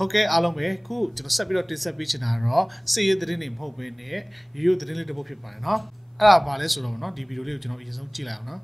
ဟုတ်ကဲ့အားလုံးပဲခုကျွန်တော်ဆက်ပြီးတော့တင်ဆက်ပေးချင်တာကတော့စီရေးသတင်းတွေမဟုတ်ဘဲနဲ့ရိုးရိုးသတင်းလေးတစ်ပုဒ်ဖြစ်ပါတယ်เนาะအဲ့ဒါဘာလဲဆိုတော့เนาะဒီဗီဒီယိုလေးကိုကျွန်တော်အရင်ဆုံးကြည့်လိုက်အောင်เนาะ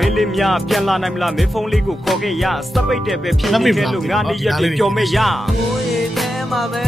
မေးလေးများပြန်လာနိုင်မလားမေဖုန်းလေးကိုခေါ်ခဲ့ရစပိတ်တဲ့ပဲဖြစ်နေခဲ့လို့ငါနေရက်တွေကြော်မဲ့ရ ကိုယ်ထဲမှာပဲ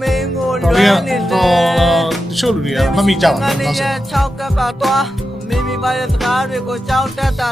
မင်းကို တော် လွှ လေး မ်းနေ တော့တချို့လူတွေကမမိကြပါဘူး ငါ เนาะ ရဲ့6ကပ်ပါသွားမိမိပါရဲ့စကားတွေကိုကြောက်တတ်တာ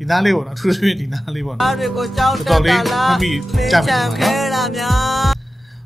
ဒီနားလေးပေါ့เนาะသူတို့ဒီနားလေးပေါ့ လား เนาะ တွေကိုကြောက်တတ်တာလားမင်းချမ်းခဲတာများ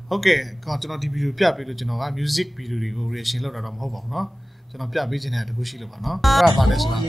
ဟုတ်ကဲ့ကောကျွန်တော်ဒီဗီဒီယိုပြပေးလို့ကျွန်တော်က music ဗီဒီယိုတွေကို reaction လုပ်တာတော့မဟုတ်ပါဘူးเนาะကျွန်တော်ပြပေးခြင်းတဲ့တခုရှိလို့ပါเนาะအဲ့ဒါဘာလဲဆိုတာ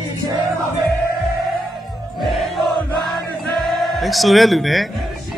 အဲဆိုရဲလူနဲ့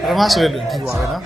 ပထမဆိုရဲလူဒီပါပဲเนาะ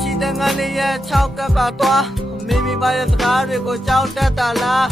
ရှိတဲ့ငါရဲ့6ကပ်ပါသွား မိမိပါရဲ့စကားတွေကိုကြောက်တတ်တာလား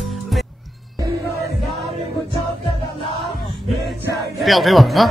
တယောက်သေးပါမယ်เนาะ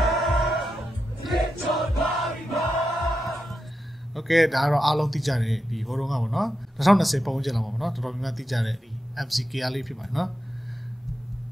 โอเคဒါကတော့အားလုံးသိကြတယ်ဒီဟိုတုန်းကပေါ့เนาะ2020ပုံကျလာမှာပေါ့เนาะတော်တော်များများသိကြတယ်ဒီ MCK အားလေးဖြစ်ပါတယ်เนาะ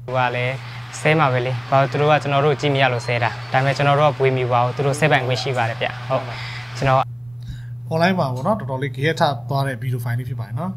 ဟိုကလည်းဆဲမှာပဲလေဘာလို့သူတို့ကကျွန်တော်တို့ကြည့်မရလို့ဆဲတာဒါပေမဲ့ကျွန်တော်တို့ကပွေးမိပါဘူးသူတို့ဆဲပိုင်ခွင့်ရှိပါတယ်ဗျဟုတ်ကျွန်တော် online မှာပေါ့နော်တော်တော်လေးဂရဲထသွားတဲ့ video file လေးဖြစ်ပါတယ်နော်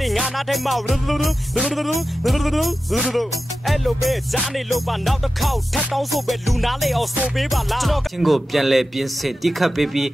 တင်ငါနာတိုင်းမှာလူလူလူလူလူလူလူလူလူလူလူအဲ့လိုပဲဈာနေလို့ပါနောက်တစ်ခေါက်ထပ်တောင်းဆိုပဲလူနာလေအောင်ဆိုပေးပါလားကျွန်တော်ချင်းကိုပြန်လဲပြင်ဆင်တိခတ်ပေးပြီး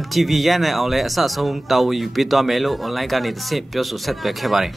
MTV ရနိုင်အောင်လဲအဆဆုံးတာဝန်ယူပေးသွားမယ်လို့ online ကနေသင့်ပြောဆိုဆက်သွယ်ခဲ့ပါတယ်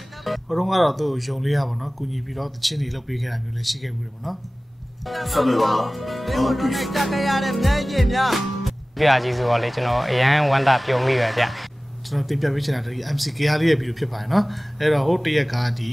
ဟိုတုန်းကတော့သူ့ရုံလေးရပါတော့ကူညီပြီးတော့တချင်းတွေလုပ်ပေးခဲ့တာမျိုးလည်းရှိခဲ့ဘူးတယ်ပေါ့နော်ဆက်မယ်ပါဟိုတွေ့တက်ခဲ့ရတဲ့မျက်ရည်များ ပြရကြီးဆိုတော့လေကျွန်တော်အရန်ဝမ်းသာပြုံးမိပဲဗျကျွန်တော်တင်ပြပေးချင်တာဒီ MCK အားလေးရဲ့ဗီဒီယိုဖြစ်ပါတယ်နော်အဲ့တော့ဟိုတရက်ကဒီ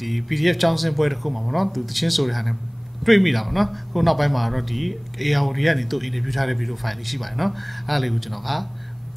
ဒီ PDF ចောင်းစင်ပွဲတစ်ခုမှာပေါ့နော်သူတချင်းဆိုတဲ့ဟာနဲ့တွေ့မိတာပေါ့နော်ခုနောက်ပိုင်းမှာတော့ဒီ ARD ကနေသူ့ interview ထားတဲ့ဗီဒီယို file လေးရှိပါတယ်နော်အဲ့ဒါလေးကိုကျွန်တော်က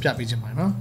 ပြပေးချင်ပါတယ်နော်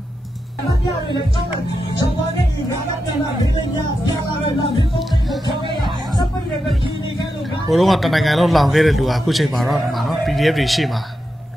ဟိုတော့ကတနိုင်ငံလုံးလောင်ခဲ့တဲ့လူကအခုချိန်မှာတော့ဒီမှာနော် PDF တွေရှိမှာ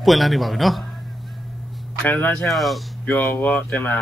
ပွင့်လန်းနေပါပြီနော်ခံစားချက်ပြောတော့တင်မှာ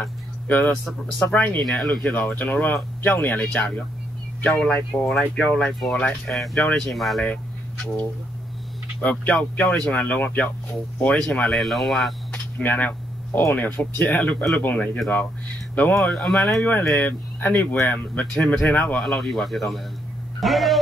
ပြောတော့ surprise အနေနဲ့အဲ့လိုဖြစ်သွားတော့ကျွန်တော်တို့ကပျောက်နေရလဲကြာပြီရောပျောက်လိုက်ပေါ်လိုက်ပျောက်လိုက်ပေါ်လိုက်အဲပျောက်တဲ့ချိန်မှာလဲဟိုပျောက်ပျောက်တဲ့ချိန်မှာလုံးဝပျောက်ဟိုပေါ်တဲ့ချိန်မှာလဲလုံးဝဒီများနဲ့ဟောနေဖြစ်အဲ့လိုအဲ့လိုပုံစံဖြစ်သွားတော့လုံးဝအမှန်လည်းပြောရင်လည်းအဲ့ဒီပွဲမထင်မထင်တော့အဲ့လောက်ထိပါဖြစ်သွားမယ်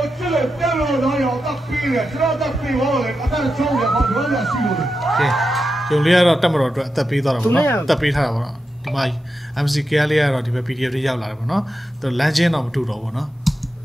哎呦，这个电脑上要打飞了，知道打飞完了，俺咱装的好多人洗了。 ကဲဂျုံလေးကတော့တက်မတော်အတွက်အသက်ပေးသွားတာပေါ့နော်အသက်ပေးထားတာပေါ့နော်ဒီမှာ MCK လေးကတော့ဒီဘက် PDF လေးရောက်လာတယ်ပေါ့နော်သူလမ်းချင်းတော့မတူတော့ဘူးနော်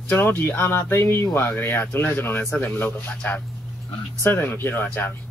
ကျွန်တော်ဒီအာနာသိမ့်ပြီးဟွာကလေးကသူနဲ့ကျွန်တော်နဲ့ဆက်တယ်မလုပ်တော့တာကြားပြီဆက်တယ်မဖြစ်တော့တာကြားပြီ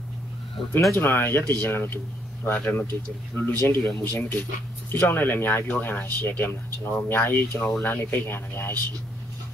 ဟိုသူနဲ့ကျွန်တော်ရက်တည်ချင်းလည်းမတူဟိုတယ်မတူဘူးလူလူချင်းတူတယ်မူချင်းမတူဘူးသူကြောင့်လည်းအများကြီးပြောခံတာရှိရတယ်မလားကျွန်တော်အများကြီးကျွန်တော်လမ်းလေးပိတ်ခံရတာအများကြီးရှိ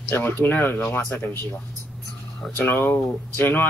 ကျွန်တော်သူနဲ့လုံးဝဆက်တယ်မရှိပါဘူးကျွန်တော်ကျွန်တော်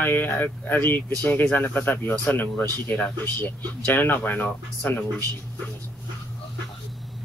အဲ့ဒီကရှင်ကိစ္စနဲ့ပတ်သက်ပြီးတော့ဆက်နေမှုတော့ရှိခဲ့တာလို့ရှိရဲ့ကျန်တဲ့နောက်ပိုင်းတော့ဆက်နေမှုရှိဘူး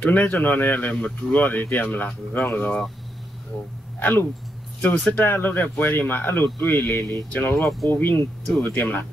သူနဲ့ကျွန်တော်နဲ့လည်းမတူတော့သေးတယ်မလားဘယ်တော့မှတော့ဟိုအဲ့လိုသူစစ်တပ်လုပ်တဲ့ပွဲတွေမှာအဲ့လိုတွေ့လေလေကျွန်တော်တို့ကပို့ပြီးသူ့ကိုတင်မလား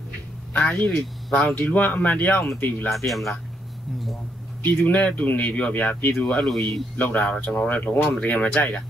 အာကြီးတွေဘာဒီလူကအမှန်တရားကိုမသိဘူးလားတင်မလားอืมပြည်သူနဲ့အတူနေပြီးတော့ဗျာပြည်သူအဲ့လိုကြီးလောက်တာတော့ကျွန်တော်တို့လုံးဝမတကယ်မကြိုက်တာ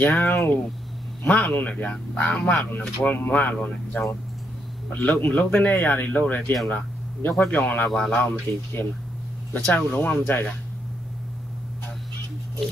ရန်ဟိုမလုံးနဲ့ဗျာဘာမလုံးနဲ့ဘောမလုံးနဲ့ကျွန်တော်မလုံးမလုံးတဲ့နေရာတွေလောက်တယ်တင်မလားမျက်ခွက်ပြောင်းလာပါလားမသိဘူးတင်မလားမကြိုက်ဘူးလုံးဝမကြိုက်တာ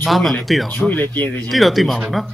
မမှန်မသိတော့ချွေနော်လေပြင်းစေချင်သိတော့သိမှာပေါ့နော်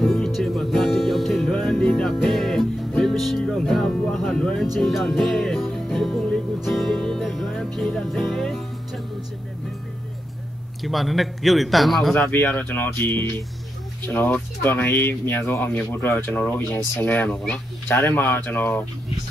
ဒီထဲမှာငါတယောက်ထဲလွမ်းနေတာပဲဘယ်မရှိတော့ငါဘွားဟာလွမ်းချင်တာလေဒီပုံလေးကိုကြည့်နေနဲ့လွမ်းပြေးတာလေ ထပ်လို့ချင်တဲ့မင်းလေးဒီမှာနည်းနည်းရုပ်တွေတတန့်န်ပါမှာဦးနော်စားပေးရတော့ကျွန်တော်ဒီကျွန်တော်တော်လိုင်းရေးအများဆုံးအောင်မြင်ဖို့အတွက်ကျွန်တော်တို့အရင်ဆင်နွှဲရမှာပေါ့နော်။ဂျားထဲမှာကျွန်တော်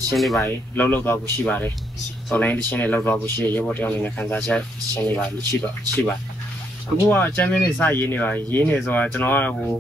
ရှင်းနေပါ යි လှုပ်လှုပ်သွားဖို့ရှိပါတယ်။တော်လိုင်းတရှင်းနဲ့လှုပ်သွားဖို့ရှိရရေဘော်တယောက်အနေနဲ့ခံစားချက်ရှင်းနေပါလို့ရှိတော့ရှိပါတယ်။အခုကချမ်းမင်းနေစရေးနေပါရေးနေဆိုတာကျွန်တော်ကဟို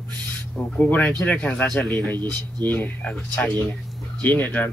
ဟိုကိုကိုယ်တိုင်ဖြစ်တဲ့ခံစားချက်လေးပဲရေးရေးနေအဲ့လိုချရေးနေရေးနေတော့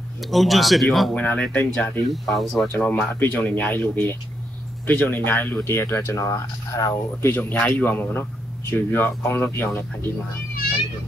ဝင်လာလဲတိတ်ကြသေးဘူး။ဘာလို့ဆိုတော့ကျွန်တော်မှအတွေ့အကြုံတွေအများကြီးလိုသေးတယ်။ တွေ့ကြုံတွေအများကြီးလိုတည်းရဲ့အတွက်ကျွန်တော်အဲ့ဒါကိုအတွေ့အကြုံအများကြီးယူရမှာပေါ့နော်ယူပြီးတော့အကောင်းဆုံးဖြစ်အောင်လည်းဖန်တီးမှာဖန်တီးလို့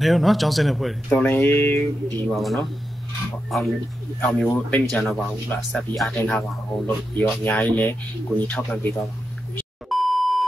နေရောနော်ကျောင်းစင်းတဲ့ဖွဲ့တွေတော်လည်းဒီပါဘောနော်အောင်အောင်မျိုးတိတ်မကြတော့ပါဘူးလားဆက်ပြီးအားတင်ထားပါအောင်လို့ပြီးတော့အများကြီးလည်းကိုကြီးထောက်ခံပေးသွားပါ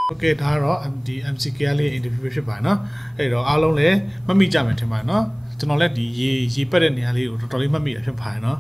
โอเคဒါကတော့ MD MCK လေး interview ဖြစ်ပါတယ်เนาะအဲ့တော့အားလုံးလည်းမှတ်မိကြမယ်ထင်ပါတယ်เนาะကျွန်တော်လည်းဒီရေရေပက်တဲ့နေရာလေးကိုတော်တော်လေးမှတ်မိတာဖြစ်ပါတယ်เนาะ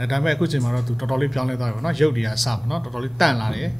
အဲဒါပေမဲ့အခုချိန်မှာတော့သူတော်တော်လေးပြောင်းလဲသွားပြီပေါ့เนาะရုပ်တွေကစပါเนาะတော်တော်လေးတန့်လာတယ်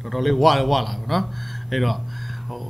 တော်တော်လေးဝလည်းဝလာပြီเนาะအဲ့တော့ဟို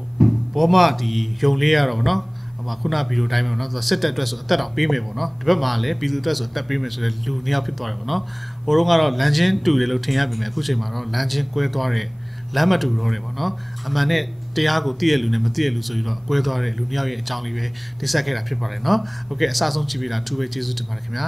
ဘောမဒီယုံလေးရတော့เนาะဟိုမှာခုနဗီဒီယိုတိုင်းပဲပေါ့နော်သူစစ်တက်အတွက်ဆိုအသက်တောင်ပေးမယ်ပေါ့နော်ဒီဘက်မှာလည်းပြည်သူအတွက်ဆိုအသက်ပေးမယ်ဆိုတဲ့လူနှစ်ယောက်ဖြစ်သွားတယ်ပေါ့နော်ဟိုတုန်းကတော့လမ်းချင်းတူတယ်လို့ထင်ရပြီမယ်အခုချိန်မှာတော့လမ်းချင်းကွဲသွားတယ် လမ်းမတူတော့တယ်ပေါ့နော်အမှန်နဲ့တရားကိုသိရလူနဲ့မသိရလူဆိုပြီးတော့ကွဲသွားတဲ့လူမျိုးရဲ့အကြောင်းလေးပဲတိဆက်ခဲ့တာဖြစ်ပါတယ်နော်ဟုတ်ကဲ့အစဆုံးကြည့်ပေးတာသူပဲကျေးဇူးတင်ပါတယ်ခင်ဗျာ